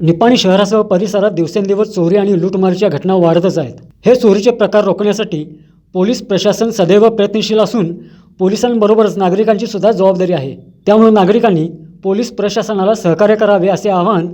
निपाणी शहरासह परिसरात दिवसेंदिवस चोरी आणि लूटमारीच्या घटना वाढतच आहेत. हे चोरीचे प्रकार रोखण्यासाठी पोलीस प्रशासन सदैव प्रयत्नशील असून पोलिसांबरोबरच नागरिकांची सुद्धा जबाबदारी आहे. त्यामुळे नागरिकांनी पोलीस प्रशासनाला सहकार्य करावे असे आवाहन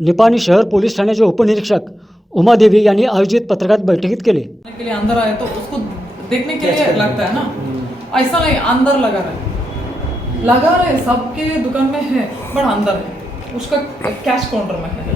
निपाणी शहर पोलीस ठाण्याचे उपनिरीक्षक उमादेवी यांनी आयोजित पत्रकार बैठकीत केले. अंदर आए तो उसको देखने के लिए लगता है ना? ऐसा नहीं अंदर लगा रहे. लगा रहे सबके दुकान में है बट अंदर है उसका कैश काउंटर में है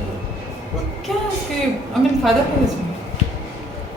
क्या है उसके आई मीन फायदा क्या है इसमें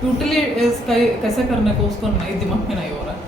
यूटिलिटीज कैसे करने को उसको नहीं दिमाग में नहीं हो रहा है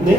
भी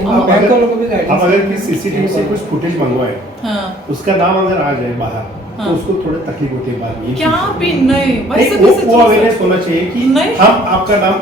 अगर किसी सीसीटीवी से कुछ फुटेज मंगवाए हाँ उसका नाम अगर आ जाए बाहर हाँ। तो उसको थोड़ी तकलीफ होती है बाद में क्या। भी नहीं वैसे नहीं, वो कैसे वो चल अवेयरनेस सकता? होना चाहिए कि नहीं। हम आपका नाम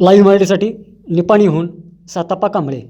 लाईव्ह मराठीसाठी निपाणीहून सातापा कांबळे